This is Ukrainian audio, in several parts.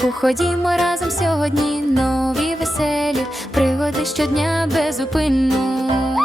Мумбайніку, ходімо разом сьогодні. Нові веселі пригоди щодня безупинно.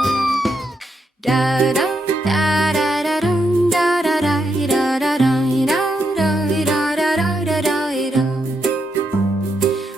Да-да, да-да-да-дум, да-да-дай, да-да-дай, да-дай, да-да-дай, да-да-дай, да.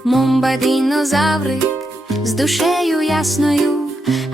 Мумба динозаври з душею ясною,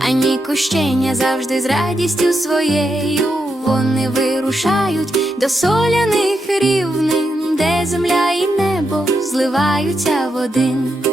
а Ніку щеня завжди з радістю своєю. Вони вирушають до соляних рівнин, де земля і небо зливаються в один.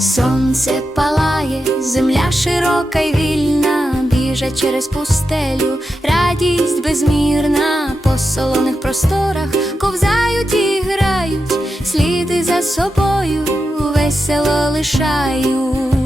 Сонце палає, земля широка й вільна, біжать через пустелю, радість безмірна, по солоних просторах ковзають і грають, сліди за собою весело лишають.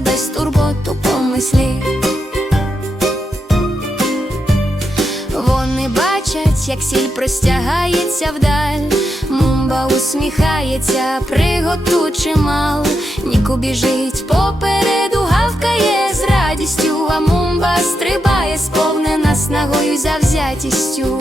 Без турботу помислі. Вони бачать, як сіль простягається вдаль, мумба усміхається, приготу чимал, Ніку біжить попереду, гавкає з радістю, а мумба стрибає, сповнена снагою завзятістю.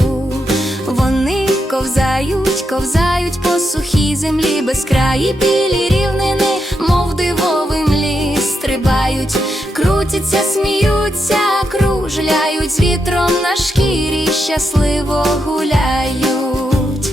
Вони ковзають, ковзають по сухій землі, безкраї білі рівнини, вітром на шкірі, щасливо гуляють.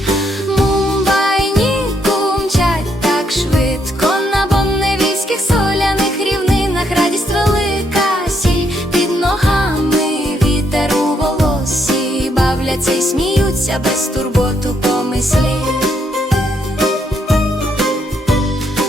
Мумбайні кумчать так швидко на бонневільських соляних рівнинах, радість велика, сіль під ногами, вітер у волосі, бавляться й сміються без турботу помислі.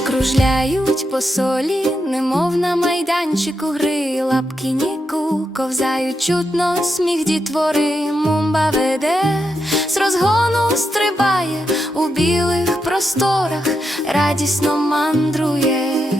Кружляють по солі, немов на майданчику гри, лапки ніку ковзають чутно, сміх дітвори, мумба веде, з розгону стрибає у білих просторах, радісно мандрує.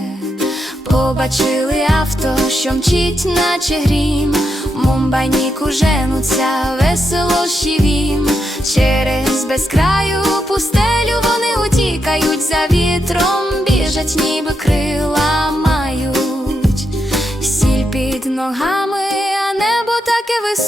Побачили авто, що мчить, наче грім, мумбайніку женуться, весело щивім. Через безкраю пустелю вони утікають за вітром, біжать, ніби крила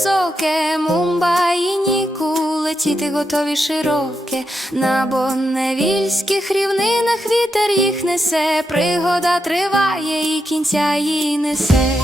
високе, мумба і ніку летіти готові широке. На бонневільських рівнинах вітер їх несе, пригода триває і кінця їй несе.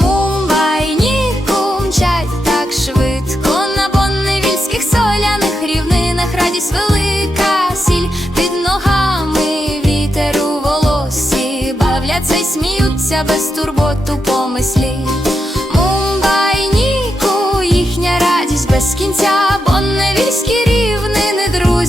Мумбайні кумчать так швидко на бонневільських соляних рівнинах радість велика, сіль під ногами, вітер у волосі, бавляться й сміються без турботу помислі.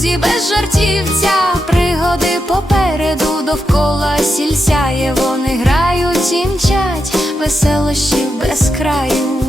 Друзі, без жартівця, пригоди попереду довкола сіль сяє, вони грають і мчать, веселощів без краю.